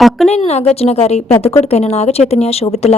అక్కనేని నాగార్జున గారి పెద్ద కొడుకైన నాగచైతన్య శోభితుల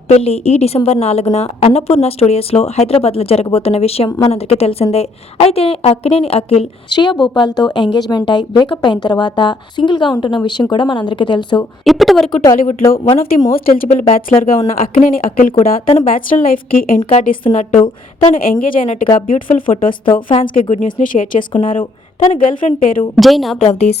పెళ్ళి ఈ డిసెంబర్ నాలుగున అన్నపూర్ణ స్టూడియోస్లో హైదరాబాద్లో జరగబోతున్న విషయం మనందరికీ తెలిసిందే. అయితే అక్కినేని అఖిల్ శ్రియా భూపాల్తో ఎంగేజ్మెంట్ అయి బ్రేకప్ అయిన తర్వాత సింగిల్గా ఉంటున్న విషయం కూడా మనందరికీ తెలుసు. ఇప్పటి వరకు టాలీవుడ్లో one of the most eligible బ్యాచిలర్గా ఉన్న అక్కినేని అఖిల్ కూడా తన బ్యాచిలర్ లైఫ్కి ఎండ్ కార్డ్ ఇస్తున్నట్టు తను ఎంగేజ్ అయినట్టుగా బ్యూటిఫుల్ ఫొటోస్తో ఫ్యాన్స్కి గుడ్ న్యూస్ని షేర్ చేసుకున్నారు. తన గర్ల్ ఫ్రెండ్ పేరు Zainab Ravdjee.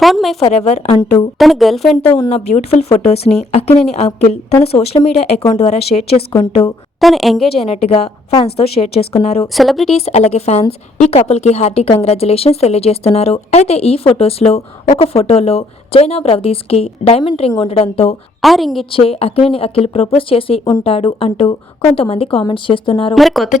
Found my forever అంటూ తన గర్ల్ ఫ్రెండ్తో ఉన్న బ్యూటిఫుల్ ఫొటోస్ని అక్కినేని అఖిల్ తన సోషల్ మీడియా అకౌంట్ ద్వారా షేర్ చేసుకుంటూ తను ఎంగేజ్ అయినట్టుగా ఫ్యాన్స్తో షేర్ చేసుకున్నారు. సెలబ్రిటీస్ అలాగే ఫ్యాన్స్ ఈ కపుల్కి హార్టీ కంగ్రాచులేషన్స్ తెలియజేస్తున్నారు. అయితే ఈ ఫొటోస్లో ఒక ఫోటోలో జైనా బ్రవ్దీస్కి డైమండ్ రింగ్ ఉండడంతో ఆ రింగ్ ఇచ్చే అక్కినేని అఖిల్ ప్రపోజ్ చేసి ఉంటాడు అంటూ కొంతమంది కామెంట్స్ చేస్తున్నారు. మరి కొత్త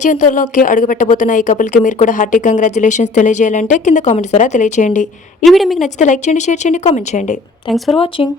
జీవితంలోకి అడుగు పెట్టబోతున్న ఈ కపుల్కి మీరు కూడా హార్టీ కంగ్రాచులేషన్స్ తెలియజేయాలంటే కింద కామెంట్స్ ద్వారా తెలియజేయండి ఈ వీడియో మీకు నచ్చితే లైక్ చేయండి షేర్ చేయండి కామెంట్ చేయండి. Thanks for watching.